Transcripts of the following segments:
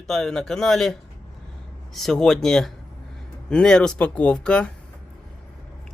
вітаю на каналі. Сьогодні не розпаковка,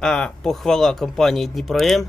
а похвала компанії Дніпром.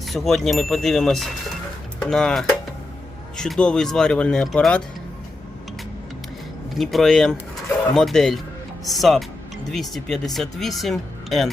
Сьогодні ми подивимось на чудовий зварювальний апарат Дніпром модель SAP 258N.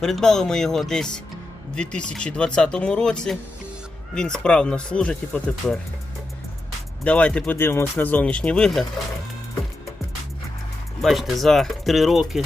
Придбали ми його десь у 2020 році. Він справно служить і потепер. Давайте подивимось на зовнішній вигляд. Бачите, за 3 роки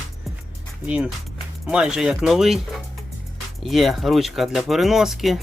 він майже як новий. Є ручка для переноски.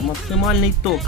Максимальний ток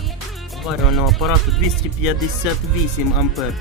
зварювального апарату 258 ампер.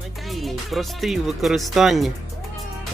Надійний, простий у використанні,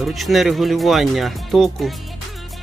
ручне регулювання току,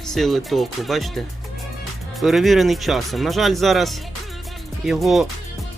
сили току, бачите? Перевірений часом. На жаль, зараз його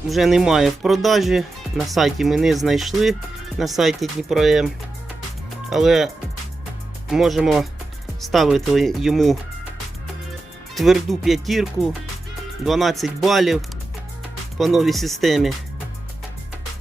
вже немає в продажі. На сайті ми не знайшли на сайті Дніпром. Але можемо ставити йому тверду п'ятірку, 12 балів по новій системі.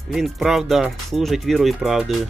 Він, правда, служить вірою і правдою.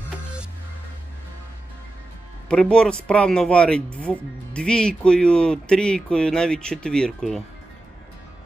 Прибор справно варить двійкою, трійкою, навіть четвіркою.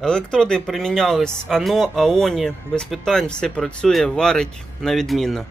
Електроди примінялись ано, аоні, без питань, все працює, варить на відмінно.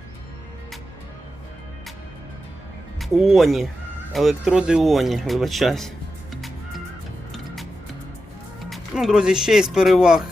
Уоні. Електроди Уоні, вибачаюсь. Ну, друзі, ще із переваг.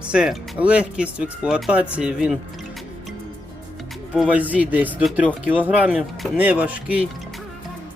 Це легкість в експлуатації, він по вазі десь до 3 кг, не важкий,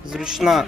зручна,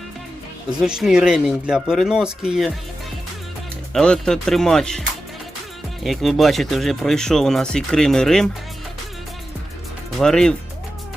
зручний ремінь для переноски є. Електротримач, як ви бачите, вже пройшов у нас і Крим, і Рим. Варив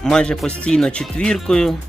майже постійно четвіркою,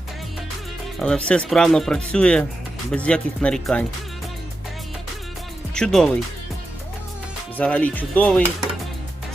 але все справно працює без яких нарікань. Чудовий. Взагалі чудовий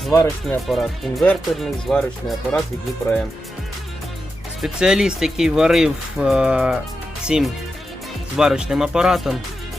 зварочний апарат. Інверторний зварочний апарат від Дніпром. Спеціаліст, який варив е, цим зварочним апаратом,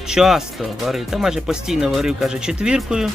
часто варив, та майже постійно варив, каже, четвіркою.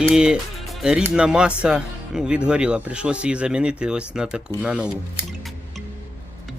І рідна маса ну, відгоріла. Прийшлося її замінити ось на таку, на нову.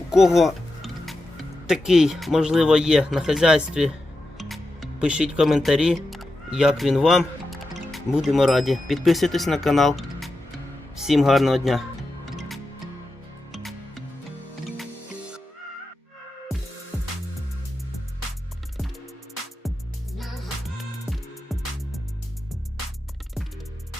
У кого такий, можливо, є на хазяйстві, пишіть коментарі, як він вам. Будемо раді. Підписуйтесь на канал. Всім гарного дня!